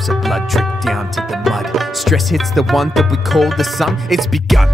Drops of blood drip down to the mud. Stress hits the one that we call the son. It's begun.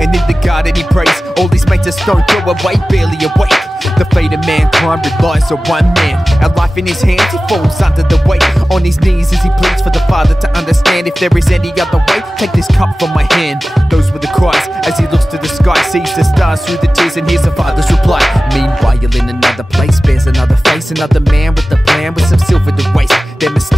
And in the garden he prays. All his mates are stone throw away, barely awake. The fate of mankind relies on one man. Our life in his hands, he falls under the weight. On his knees as he pleads for the Father to understand if there is any other way. Take this cup from my hand. Those were the cries as he looks to the sky, sees the stars through the tears, and hears the Father's reply. Meanwhile, in another place, bears another face, another man with a plan with some silver to waste. Their mistakes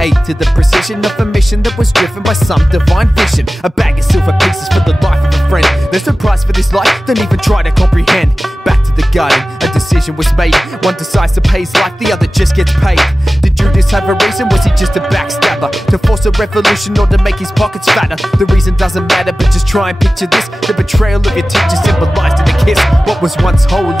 decisions to the precision of a mission that was driven by some divine vision. A bag of silver pieces for the life of a friend. There's no price for this life, don't even try to comprehend. Back to the garden, a decision was made. One decides to pay his life, the other just gets paid. Did Judas have a reason? Was he just a backstabber? To force a revolution or to make his pockets fatter? The reason doesn't matter, but just try and picture this. The betrayal of your teacher symbolized in a kiss. What was once holy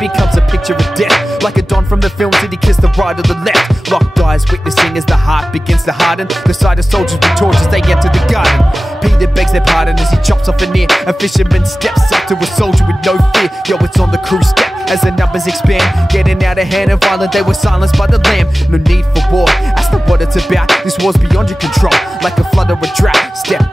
becomes a picture of death. Like a Don from the film, did he kiss the right or the left? Locked eyes, witnessing as the heart begins to harden. The sight of soldiers with torches, they enter the garden. Peter begs their pardon as he chops off an ear. A fisherman steps up to a soldier with no fear. Yo, it's on the crew step as the numbers expand. Getting out of hand and violent, they were silenced by the lamb. No need for war, that's not what it's about. This war's beyond your control, like a flood or a drought. Step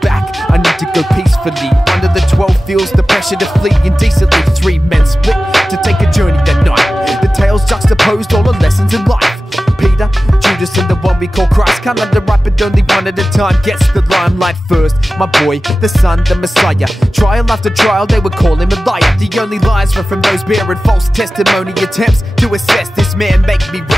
back, I need to go peacefully. Under the 12 feels the pressure to flee indecently. Three men split to take a journey that night. The tales juxtaposed all the lessons in life. Peter, Judas, and the one we call Christ. Can't underwrite, but only one at a time gets the limelight first. My boy, the son, the Messiah. Trial after trial, they would call him a liar. The only lies were from those bearing false testimony attempts to assess this man make me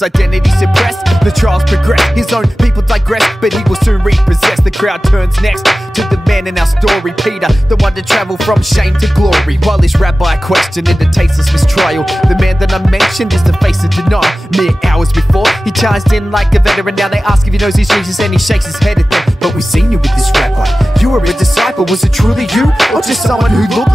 restless. Identity suppressed, the trials progress. His own people digress, but he will soon repossess. The crowd turns next to the man in our story, Peter, the one to travel from shame to glory. While his rabbi questioned in the tasteless mistrial, the man that I mentioned is the face of denial. Mere hours before, he charged in like a veteran. Now they ask if he knows his Jesus, and he shakes his head at them. But we've seen you with this rabbi. You were a disciple, was it truly you? Or just someone who looked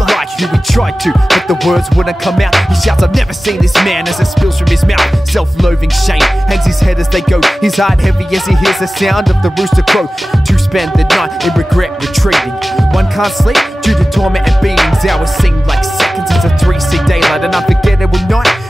like you? He tried to, but the words wouldn't come out. He shouts, I've never seen this man as it spills from his mouth. Self loathing shame hangs his head as they go. His heart heavy as he hears the sound of the rooster crow. To spend the night in regret retreating. One can't sleep due to torment and beatings. Hours seem like seconds. It's a 3C daylight, an unforgettable night.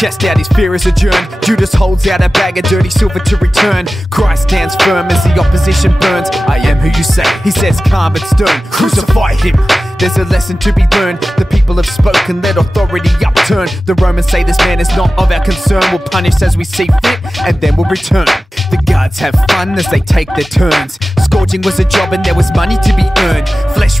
Chest out, his fear is adjourned. Judas holds out a bag of dirty silver to return. Christ stands firm as the opposition burns. I am who you say, he says calm but stern. Crucify him. There's a lesson to be learned. The people have spoken, let authority upturn. The Romans say this man is not of our concern. We'll punish as we see fit, and then we'll return. The guards have fun as they take their turns. Scourging was a job and there was money to be earned. Flesh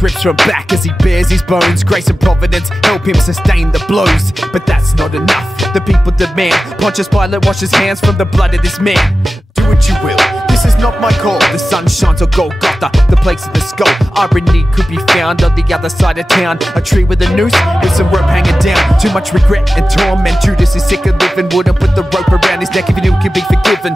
rips from back as he bares his bones. Grace and providence help him sustain the blows. But that's not enough. The people demand. Pontius Pilate washes hands from the blood of this man. Do what you will. This is not my call. The sun shines on Golgotha, the place of the skull. Irony could be found on the other side of town. A tree with a noose with some rope hanging down. Too much regret and torment. Judas is sick of living. Wouldn't put the rope around his neck if he knew he could be forgiven.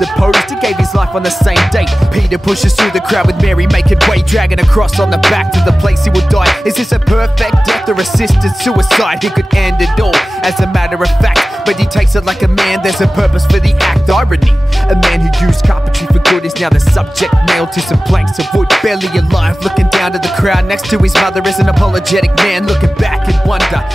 Juxtaposed, he gave his life on the same date. Peter pushes through the crowd with Mary making way, dragging a cross on the back to the place he will die. Is this a perfect death or assisted suicide? He could end it all, as a matter of fact. But he takes it like a man, there's a purpose for the act. Irony. A man who used carpentry for good is now the subject, nailed to some planks of wood. Barely alive, looking down to the crowd next to his mother is an apologetic man looking back and wonder.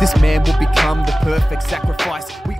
This man will become the perfect sacrifice. We